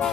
Okay,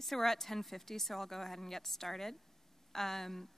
so we're at 1050, so I'll go ahead and get started. Um,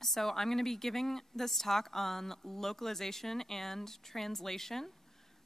so I'm going to be giving this talk on localization and translation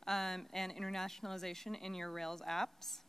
um, and internationalization in your Rails apps.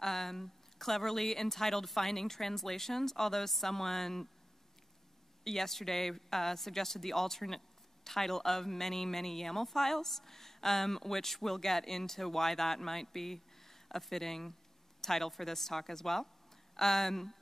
Um, cleverly entitled Finding Translations, although someone yesterday uh, suggested the alternate title of Many, Many YAML Files, um, which we'll get into why that might be a fitting title for this talk as well. Um,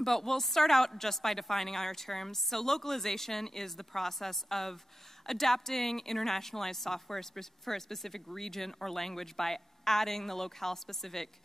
but we'll start out just by defining our terms. So, localization is the process of adapting internationalized software for a specific region or language by adding the locale specific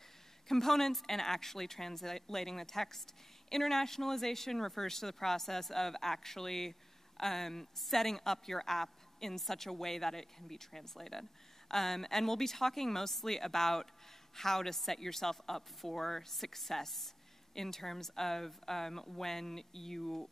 components and actually translating the text. Internationalization refers to the process of actually um, setting up your app in such a way that it can be translated. Um, and we'll be talking mostly about how to set yourself up for success in terms of um, when you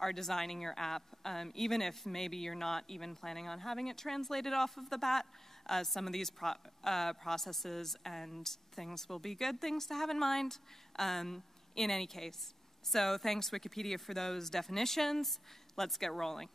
are designing your app, um, even if maybe you're not even planning on having it translated off of the bat. Uh, some of these pro- uh, processes and things will be good things to have in mind um, in any case. So, thanks, Wikipedia, for those definitions. Let's get rolling.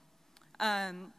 Um,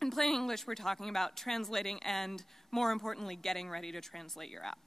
in plain English, we're talking about translating and, more importantly, getting ready to translate your app.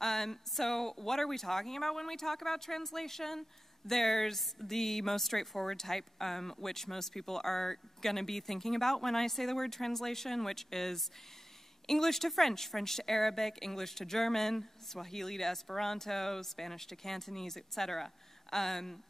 Um, so, what are we talking about when we talk about translation? There's the most straightforward type, um, which most people are going to be thinking about when I say the word translation, which is English to French, French to Arabic, English to German, Swahili to Esperanto, Spanish to Cantonese, etc. Um,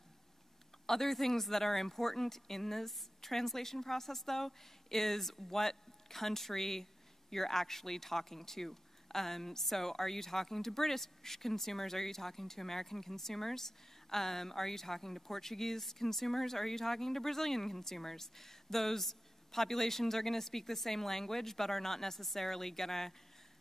other things that are important in this translation process, though, is what country you're actually talking to. Um, so, are you talking to British consumers? Are you talking to American consumers? Um, are you talking to Portuguese consumers? Are you talking to Brazilian consumers? Those populations are going to speak the same language, but are not necessarily going to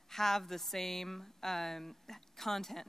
have the same um, content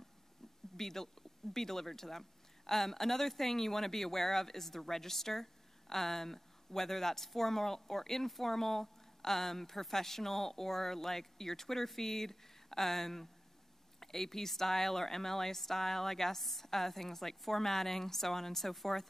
be, de- be delivered to them. Um, another thing you want to be aware of is the register, um, whether that's formal or informal, um, professional or like your Twitter feed um, AP style or MLA style, I guess, uh, things like formatting, so on and so forth.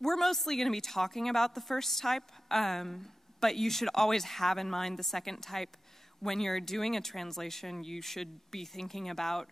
We're mostly going to be talking about the first type, um, but you should always have in mind the second type. When you're doing a translation, you should be thinking about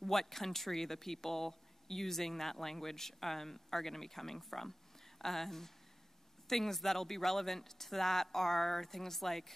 what country the people using that language um, are going to be coming from. Um, things that'll be relevant to that are things like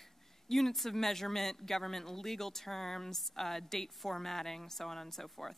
units of measurement, government legal terms, uh, date formatting, so on and so forth.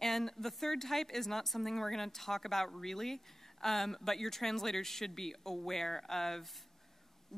And the third type is not something we're going to talk about really, um, but your translators should be aware of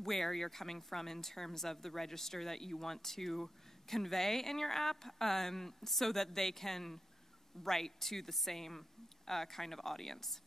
where you're coming from in terms of the register that you want to convey in your app um, so that they can write to the same uh, kind of audience.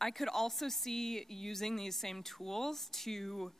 I could also see using these same tools to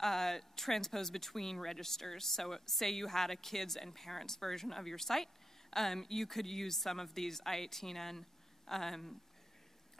uh, transpose between registers. So, say you had a kids and parents version of your site, um, you could use some of these I18N um,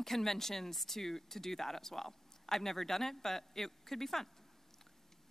conventions to, to do that as well. I've never done it, but it could be fun.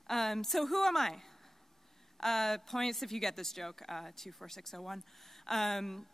Um, so, who am I? Uh, points if you get this joke, uh, 24601. Um,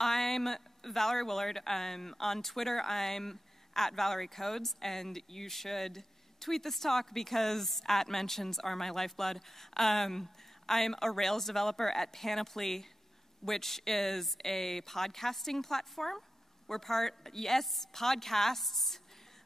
I'm Valerie Woolard. Um, on Twitter, I'm at Valerie Codes, and you should tweet this talk because at mentions are my lifeblood. Um, I'm a Rails developer at Panoply, which is a podcasting platform. We're part, yes, podcasts.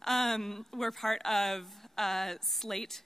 Um, we're part of uh, Slate.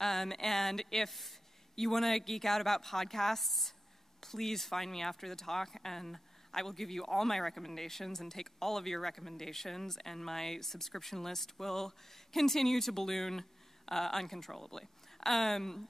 Um, and if you want to geek out about podcasts, please find me after the talk and I will give you all my recommendations and take all of your recommendations, and my subscription list will continue to balloon uh, uncontrollably. Um,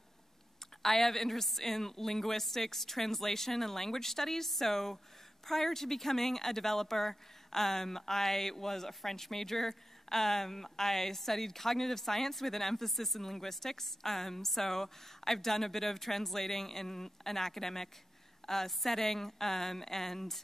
I have interests in linguistics, translation, and language studies. So prior to becoming a developer, um, I was a French major. Um, I studied cognitive science with an emphasis in linguistics. Um, so I've done a bit of translating in an academic uh, setting um, and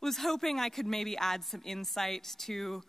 was hoping I could maybe add some insight to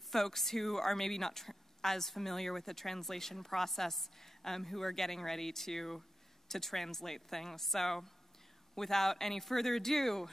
folks who are maybe not as familiar with the translation process um, who are getting ready to, to translate things. So, without any further ado,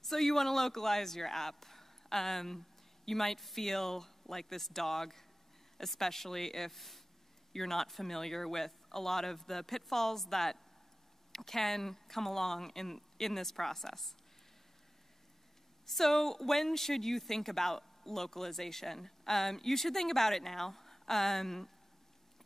so you want to localize your app. Um, you might feel like this dog, especially if you're not familiar with a lot of the pitfalls that can come along in, in this process. So, when should you think about localization? Um, you should think about it now. Um,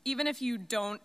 even if you don't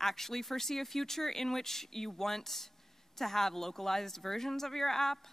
actually foresee a future in which you want to have localized versions of your app,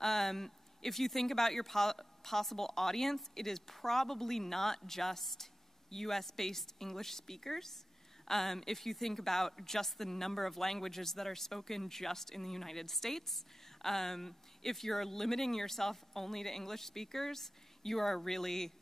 um, if you think about your po- possible audience, it is probably not just US based English speakers. Um, if you think about just the number of languages that are spoken just in the United States, um, if you're limiting yourself only to English speakers, you are really,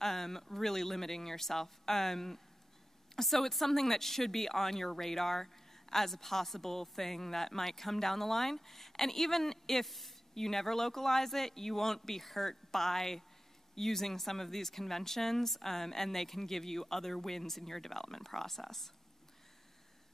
um, really limiting yourself. Um, so it's something that should be on your radar as a possible thing that might come down the line. And even if you never localize it, you won't be hurt by using some of these conventions, um, and they can give you other wins in your development process.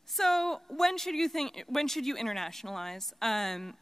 So, when should you think? When should you internationalize? Um,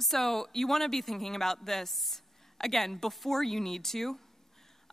so, you want to be thinking about this again before you need to.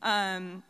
Um,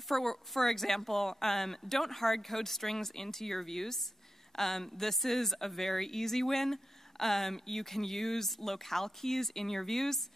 for for example, um, don't hard code strings into your views. Um, this is a very easy win. Um, you can use locale keys in your views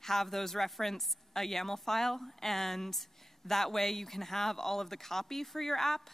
have those reference a YAML file, and that way you can have all of the copy for your app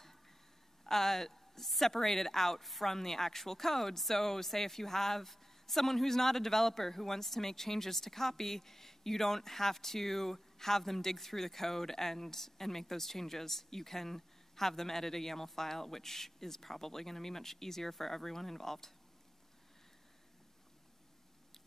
uh, separated out from the actual code. So, say if you have someone who's not a developer who wants to make changes to copy, you don't have to have them dig through the code and, and make those changes. You can have them edit a YAML file, which is probably going to be much easier for everyone involved.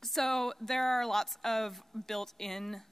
So there are lots of built-in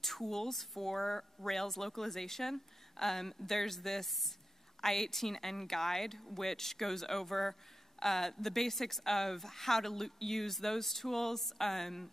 tools for Rails localization. Um, there's this I18N guide, which goes over uh, the basics of how to use those tools, um,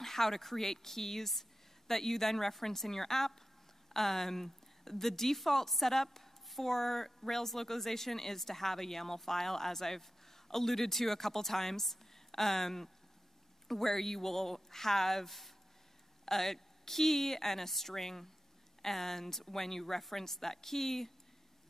how to create keys that you then reference in your app. Um, the default setup for Rails localization is to have a YAML file, as I've alluded to a couple times. Um, where you will have a key and a string, and when you reference that key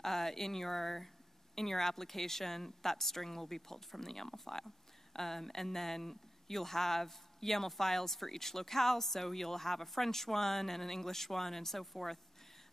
uh, in your in your application, that string will be pulled from the YAML file, um, and then you'll have YAML files for each locale. So you'll have a French one and an English one, and so forth.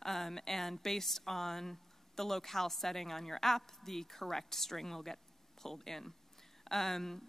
Um, and based on the locale setting on your app, the correct string will get pulled in. Um,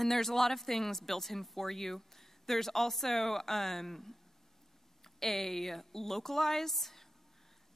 and there's a lot of things built in for you. There's also um, a localize.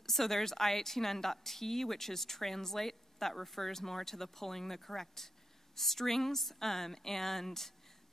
So there's i18n.t, which is translate, that refers more to the pulling the correct strings. Um, and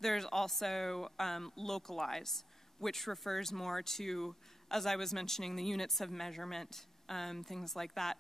there's also um, localize, which refers more to, as I was mentioning, the units of measurement, um, things like that.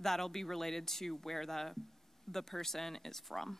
That'll be related to where the, the person is from.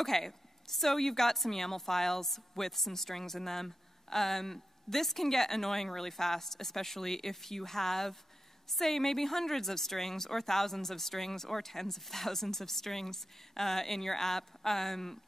Okay, so you've got some YAML files with some strings in them. Um, this can get annoying really fast, especially if you have, say, maybe hundreds of strings, or thousands of strings, or tens of thousands of strings uh, in your app. Um,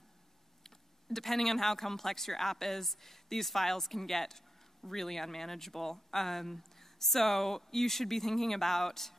depending on how complex your app is, these files can get really unmanageable. Um, so you should be thinking about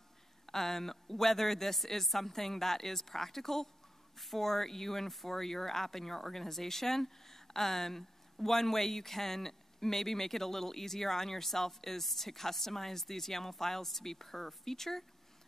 um, whether this is something that is practical for you and for your app and your organization. Um, one way you can maybe make it a little easier on yourself is to customize these YAML files to be per feature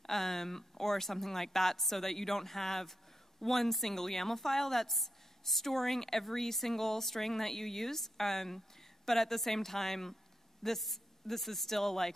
um, or something like that so that you don't have one single YAML file that's storing every single string that you use. Um, but at the same time, this this is still like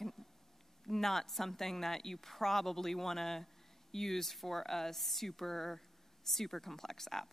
not something that you probably want to use for a super super complex app.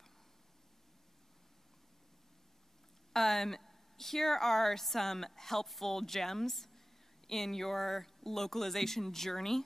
Um, here are some helpful gems in your localization journey.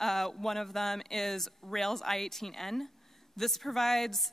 Uh, one of them is Rails I18N. This provides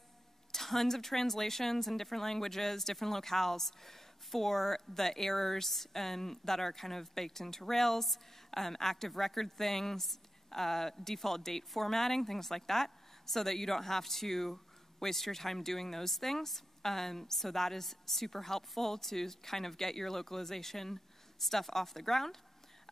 tons of translations in different languages, different locales for the errors um, that are kind of baked into Rails, um, active record things, uh, default date formatting, things like that, so that you don't have to waste your time doing those things. Um, so that is super helpful to kind of get your localization stuff off the ground.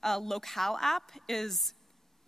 Uh, Locale app is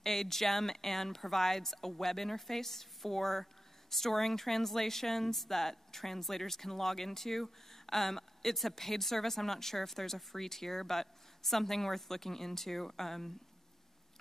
a gem and provides a web interface for storing translations that translators can log into. Um, it's a paid service. I'm not sure if there's a free tier, but something worth looking into um,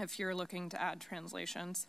if you're looking to add translations.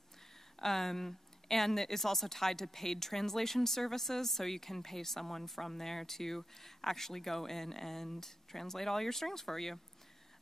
Um, and it's also tied to paid translation services, so you can pay someone from there to actually go in and translate all your strings for you.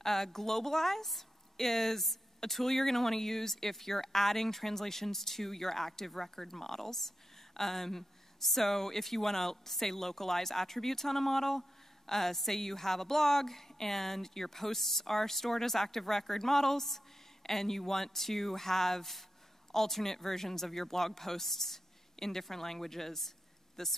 Uh, Globalize is a tool you're going to want to use if you're adding translations to your active record models. Um, so if you want to, say, localize attributes on a model, uh, say you have a blog and your posts are stored as active record models, and you want to have alternate versions of your blog posts in different languages, this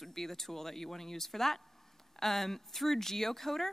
would be the tool that you want to use for that. Um, through Geocoder,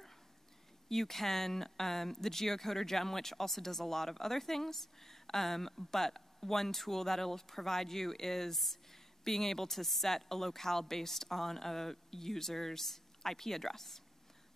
you can, um, the Geocoder gem, which also does a lot of other things, um, but one tool that it'll provide you is being able to set a locale based on a user's IP address.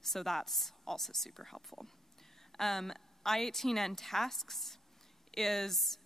So that's also super helpful. Um, I18N tasks is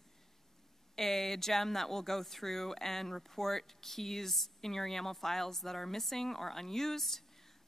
a gem that will go through and report keys in your YAML files that are missing or unused.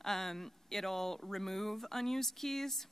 Um, it'll remove unused keys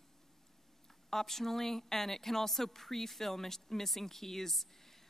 optionally, and it can also pre fill mis- missing keys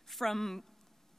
from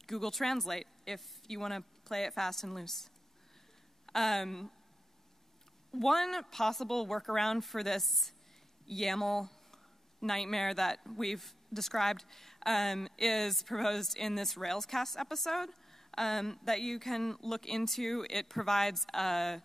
Google Translate if you want to play it fast and loose. Um, one possible workaround for this YAML nightmare that we've described um, is proposed in this Railscast episode um, that you can look into. It provides a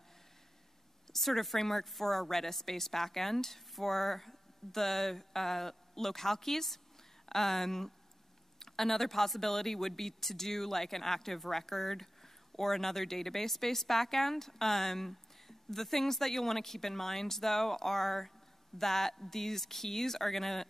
sort of framework for a Redis based backend for the uh, locale keys. Um, another possibility would be to do like an active record or another database based backend. Um, the things that you'll want to keep in mind, though, are that these keys are going to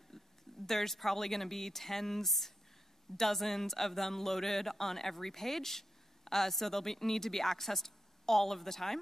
there's probably going to be tens, dozens of them loaded on every page. Uh, so they'll be, need to be accessed all of the time.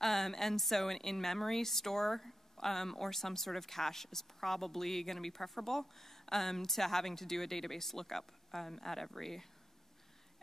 Um, and so an in memory store um, or some sort of cache is probably going to be preferable um, to having to do a database lookup um, at every,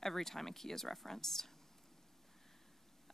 every time a key is referenced.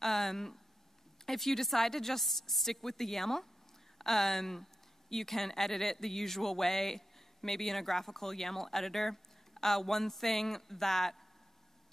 Um, if you decide to just stick with the YAML, um, you can edit it the usual way maybe in a graphical YAML editor. Uh, one thing that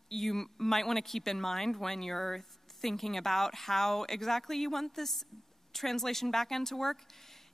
you might want to keep in mind when you're thinking about how exactly you want this translation backend to work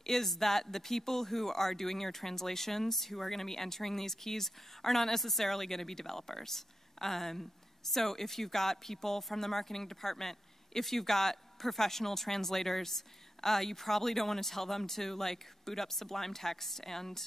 is that the people who are doing your translations, who are going to be entering these keys, are not necessarily going to be developers. Um, so if you've got people from the marketing department, if you've got professional translators, uh, you probably don't want to tell them to like boot up Sublime Text and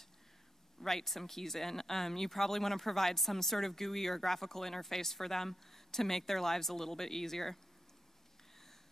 write some keys in. Um, you probably want to provide some sort of GUI or graphical interface for them to make their lives a little bit easier.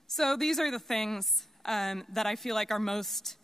So these are the things um, that I feel like are most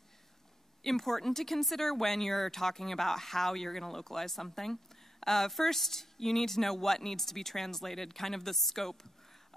important to consider when you're talking about how you're going to localize something. Uh, first, you need to know what needs to be translated, kind of the scope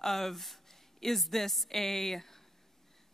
of is this a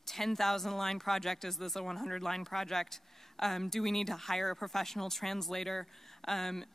10,000 line project? Is this a 100 line project? Um, do we need to hire a professional translator? Um,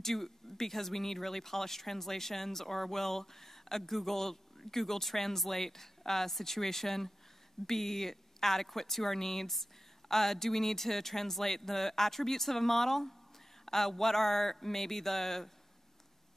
do because we need really polished translations, or will a Google Google Translate uh, situation be adequate to our needs? Uh, do we need to translate the attributes of a model? Uh, what are maybe the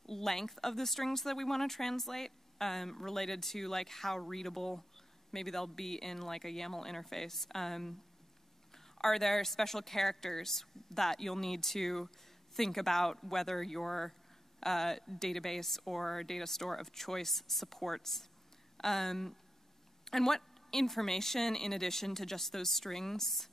length of the strings that we want to translate um, related to like how readable maybe they'll be in like a YAML interface. Um, are there special characters that you'll need to think about whether your uh, database or data store of choice supports? Um, and what information, in addition to just those strings,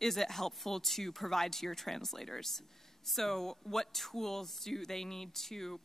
is it helpful to provide to your translators? So, what tools do they need to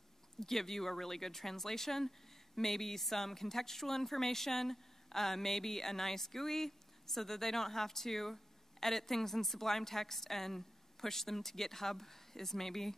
give you a really good translation? Maybe some contextual information, uh, maybe a nice GUI, so that they don't have to edit things in Sublime Text and push them to GitHub is maybe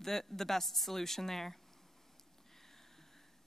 the, the best solution there.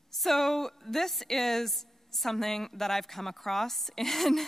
So, this is something that I've come across in,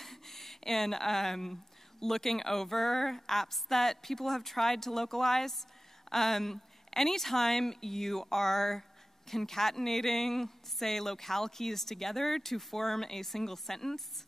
in um, looking over apps that people have tried to localize. Um, anytime you are concatenating, say, locale keys together to form a single sentence,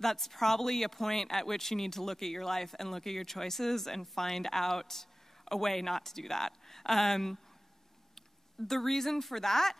that's probably a point at which you need to look at your life and look at your choices and find out a way not to do that. Um, the reason for that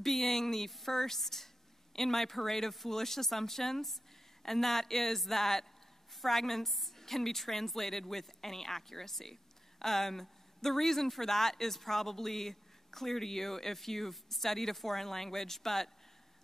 being the first in my parade of foolish assumptions, and that is that fragments can be translated with any accuracy. Um, the reason for that is probably clear to you if you've studied a foreign language, but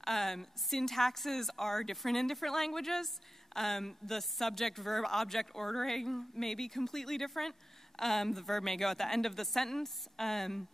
um, syntaxes are different in different languages. Um, the subject verb object ordering may be completely different. Um, the verb may go at the end of the sentence. Um,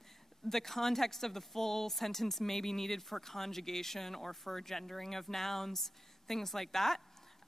the context of the full sentence may be needed for conjugation or for gendering of nouns, things like that.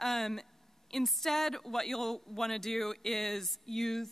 Um, instead, what you'll want to do is use,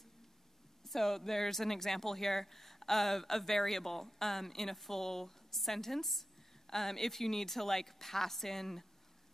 so there's an example here of a variable um, in a full sentence. Um, if you need to like pass in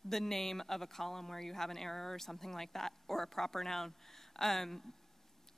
the name of a column where you have an error or something like that, or a proper noun. Um,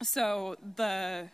so the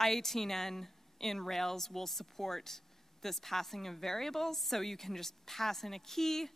I18N in Rails will support this passing of variables. So you can just pass in a key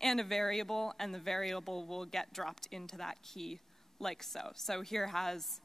and a variable, and the variable will get dropped into that key like so. So here has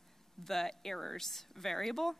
the errors variable.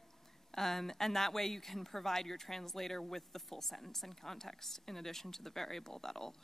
Um, and that way you can provide your translator with the full sentence and context in addition to the variable that'll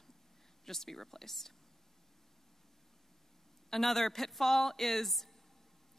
just be replaced. Another pitfall is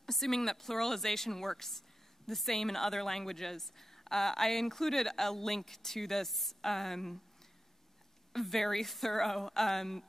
assuming that pluralization works the same in other languages. Uh, I included a link to this um, very thorough um,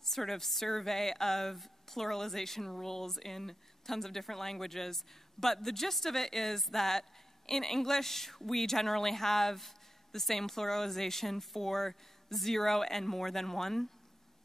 sort of survey of pluralization rules in tons of different languages. But the gist of it is that in English, we generally have the same pluralization for zero and more than one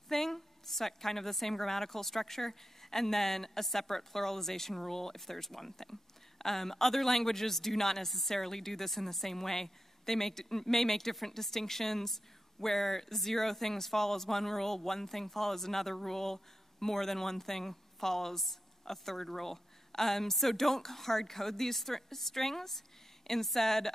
thing, so kind of the same grammatical structure, and then a separate pluralization rule if there's one thing. Um, other languages do not necessarily do this in the same way. They make, may make different distinctions where zero things follows one rule, one thing follows another rule, more than one thing follows a third rule. Um, so don't hard code these th- strings. Instead,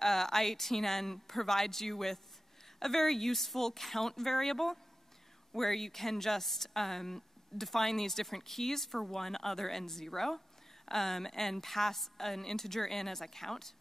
uh, I18N provides you with a very useful count variable where you can just um, define these different keys for one, other, and zero um, and pass an integer in as a count.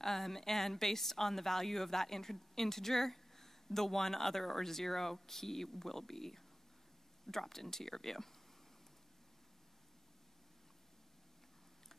Um, and based on the value of that integer, the one, other, or zero key will be dropped into your view.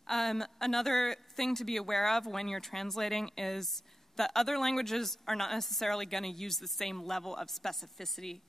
Um, another thing to be aware of when you're translating is that other languages are not necessarily going to use the same level of specificity.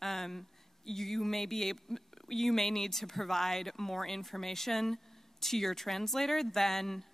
Um, you may be able, you may need to provide more information to your translator than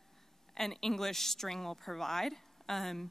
an English string will provide. Um,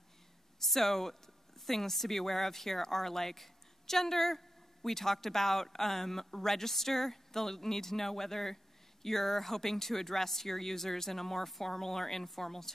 so, things to be aware of here are like gender. We talked about um, register. They'll need to know whether you're hoping to address your users in a more formal or informal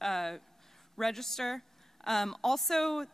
uh, register. Um, also,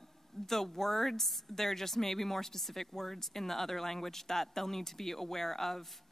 the words, there are just maybe more specific words in the other language that they'll need to be aware of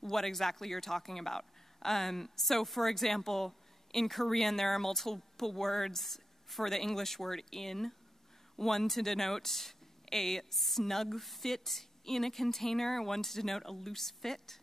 what exactly you're talking about. Um, so, for example, in Korean, there are multiple words for the English word in, one to denote a snug fit in a container, one to denote a loose fit.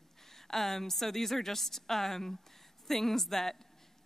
Um, so, these are just um, things that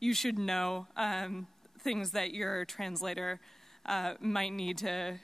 you should know, um, things that your translator uh, might need to,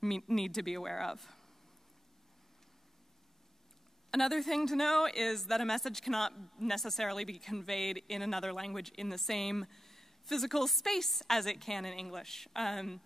need to be aware of. Another thing to know is that a message cannot necessarily be conveyed in another language in the same physical space as it can in English. Um,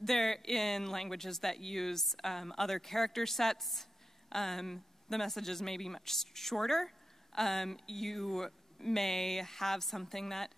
they're in languages that use um, other character sets. Um, the messages may be much shorter. Um, you may have something that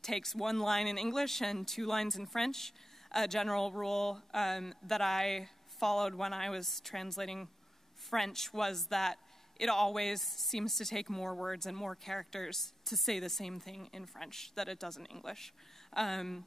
takes one line in English and two lines in French. A general rule um, that I followed when I was translating French was that it always seems to take more words and more characters to say the same thing in French that it does in English. Um,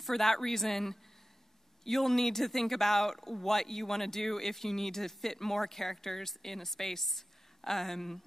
for that reason, you'll need to think about what you want to do if you need to fit more characters in a space, um,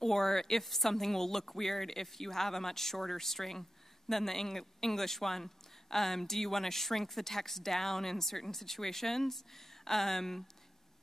or if something will look weird if you have a much shorter string than the Eng- English one. Um, do you want to shrink the text down in certain situations? Um,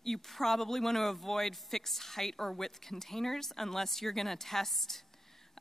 you probably want to avoid fixed height or width containers unless you're going to test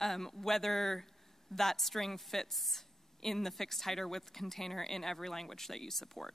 um, whether that string fits in the fixed height or width container in every language that you support.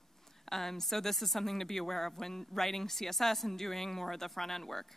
Um, so this is something to be aware of when writing CSS and doing more of the front end work.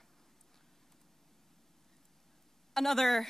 Another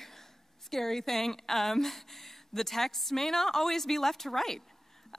scary thing, um, the text may not always be left to right.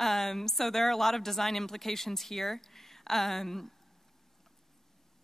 Um, so there are a lot of design implications here. Um,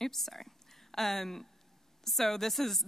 Oops, sorry. Um, so this is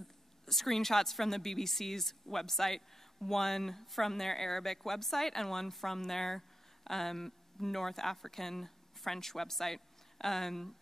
screenshots from the BBC's website, one from their Arabic website and one from their um, North African French website. Um,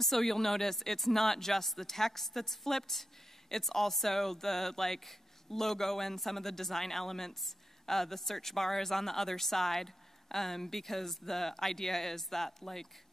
so you'll notice it's not just the text that's flipped, it's also the like logo and some of the design elements. Uh, the search bar is on the other side um, because the idea is that like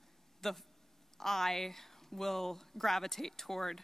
the eye will gravitate toward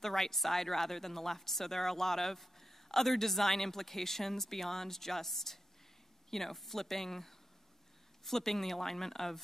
the right side rather than the left. So there are a lot of other design implications beyond just, you know, flipping flipping the alignment of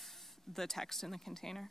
the text in the container.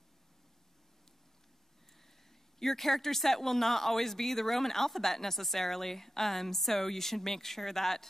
Your character set will not always be the Roman alphabet necessarily, um, so you should make sure that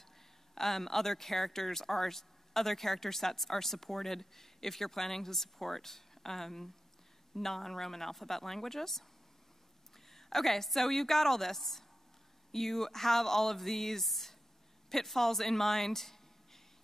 um, other characters are other character sets are supported if you're planning to support um, non Roman alphabet languages. Okay, so you've got all this. You have all of these pitfalls in mind.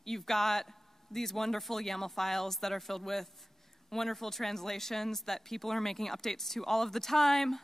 You've got these wonderful YAML files that are filled with wonderful translations that people are making updates to all of the time.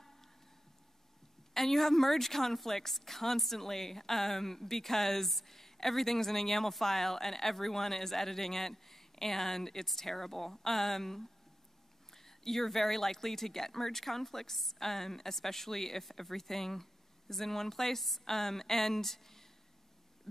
And you have merge conflicts constantly um, because everything's in a YAML file and everyone is editing it, and it's terrible. Um, you're very likely to get merge conflicts, um, especially if everything is in one place. Um, and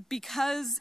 because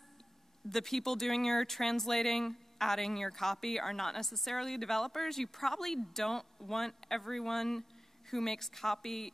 the people doing your translating, adding your copy are not necessarily developers, you probably don't want everyone who makes copy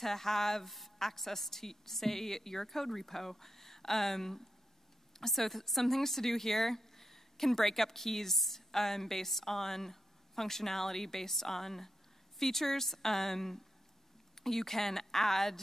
to have access to, say, your code repo. Um, so, some things to do here can break up keys um, based on functionality based on features. Um, you can add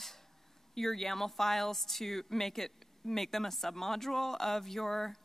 your YAML files to make it make them a submodule of your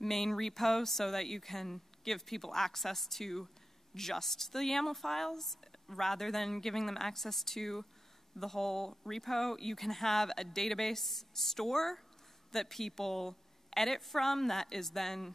main repo so that you can give people access to just the YAML files rather than giving them access to the whole repo. You can have a database store that people edit from that is then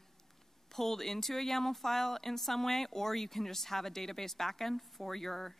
pulled into a YAML file in some way, or you can just have a database backend for your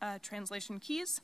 uh, translation keys.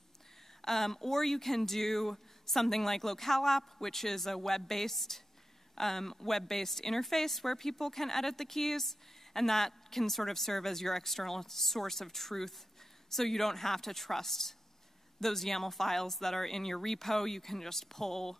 Um, or you can do something like LocalApp, which is a web-based um, web-based interface where people can edit the keys, and that can sort of serve as your external source of truth. So you don't have to trust those YAML files that are in your repo. You can just pull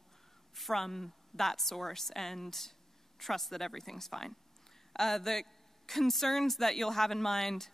from that source and trust that everything's fine. Uh, the concerns that you'll have in mind,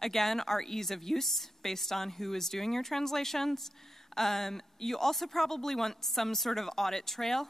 again, are ease of use based on who is doing your translations. Um, you also probably want some sort of audit trail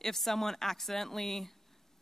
if someone accidentally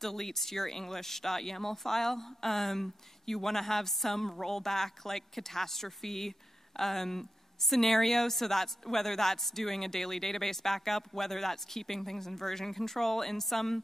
deletes your English.yaml file. Um, you want to have some rollback, like catastrophe um, scenario. So that's whether that's doing a daily database backup, whether that's keeping things in version control in some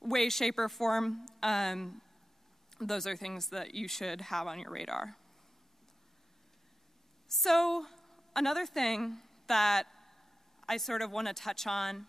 way, shape, or form, um, those are things that you should have on your radar. So, another thing that I sort of want to touch on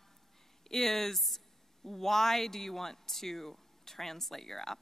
is why do you want to translate your app?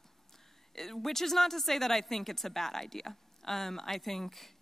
Which is not to say that I think it's a bad idea. Um, I think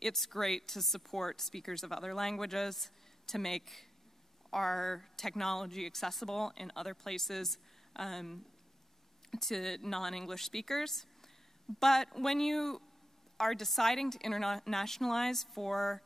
it's great to support speakers of other languages, to make our technology accessible in other places um, to non English speakers. But when you are deciding to internationalize for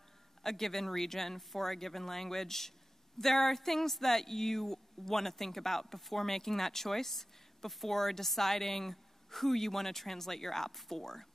a given region for a given language, there are things that you want to think about before making that choice, before deciding who you want to translate your app for.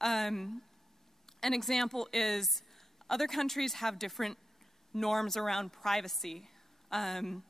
Um, an example is other countries have different norms around privacy. Um,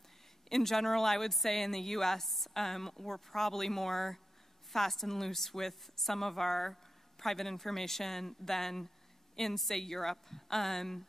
in general, I would say in the US, um, we're probably more fast and loose with some of our private information than in, say, Europe. Um,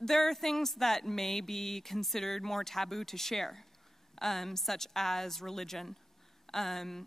there are things that may be considered more taboo to share, um, such as religion. Um,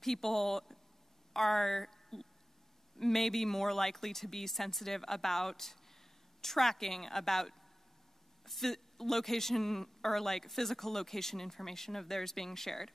people are maybe more likely to be sensitive about tracking, about fi- location or like physical location information of theirs being shared.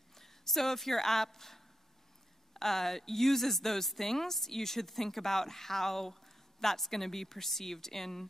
So if your app uh, uses those things, you should think about how that's going to be perceived in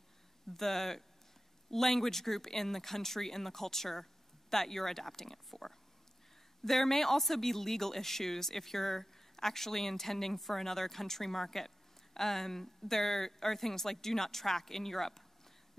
the language group, in the country, in the culture that you're adapting it for. There may also be legal issues if you're actually intending for another country market. Um, there are things like do not track in Europe.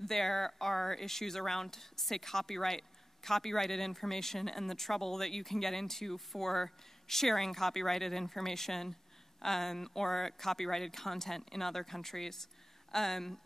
There are issues around, say, copyright, copyrighted information, and the trouble that you can get into for sharing copyrighted information um, or copyrighted content in other countries. Um,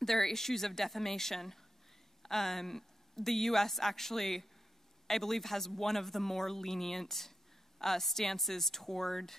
there are issues of defamation. Um, the US actually, I believe, has one of the more lenient uh, stances toward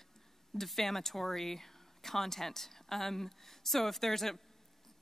defamatory content. Um, so if there's a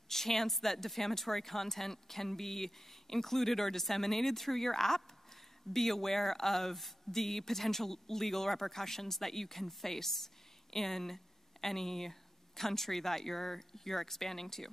chance that defamatory content can be included or disseminated through your app, be aware of the potential legal repercussions that you can face in any country that you're, you're expanding to.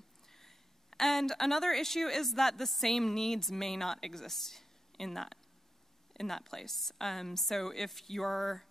And another issue is that the same needs may not exist in that, in that place. Um, so if your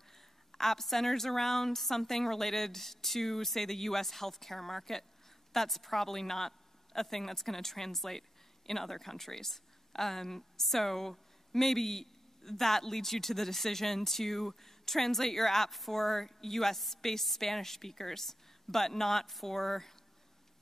app centers around something related to, say, the US healthcare market, that's probably not a thing that's going to translate in other countries. Um, so maybe that leads you to the decision to translate your app for US based Spanish speakers, but not for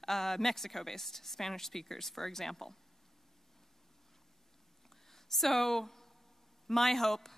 uh, Mexico based Spanish speakers, for example. So, my hope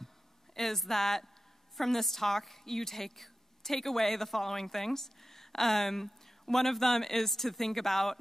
is that from this talk you take, take away the following things. Um, one of them is to think about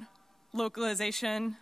localization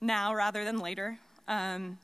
now rather than later. Um,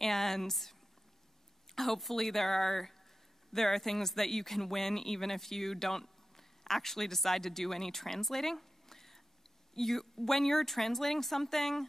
and hopefully there are there are things that you can win even if you don't actually decide to do any translating. You, when you're translating something,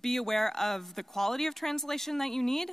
be aware of the quality of translation that you need.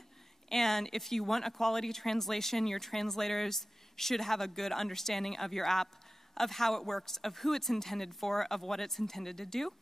And if you want a quality translation, your translators should have a good understanding of your app, of how it works, of who it's intended for, of what it's intended to do.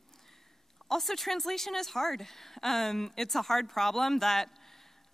Also, translation is hard. Um, it's a hard problem that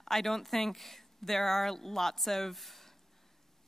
I don't think there are lots of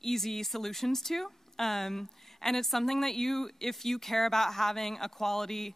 easy solutions to. Um, and it's something that you, if you care about having a quality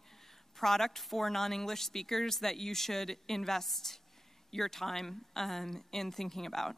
product for non English speakers, that you should invest your time um, in thinking about.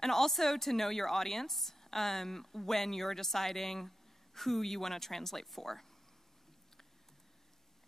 And also to know your audience um, when you're deciding who you want to translate for.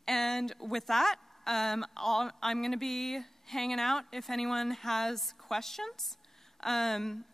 And with that, um, i am going to be hanging out if anyone has questions. Um,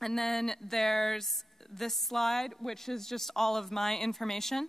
and then there's this slide, which is just all of my information.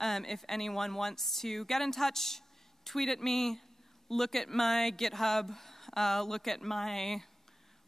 Um, if anyone wants to get in touch, tweet at me, look at my GitHub, uh, look at my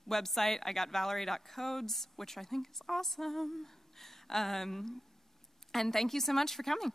website. I got valerie.codes, which I think is awesome. Um, and thank you so much for coming.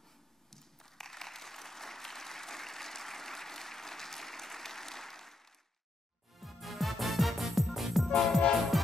Música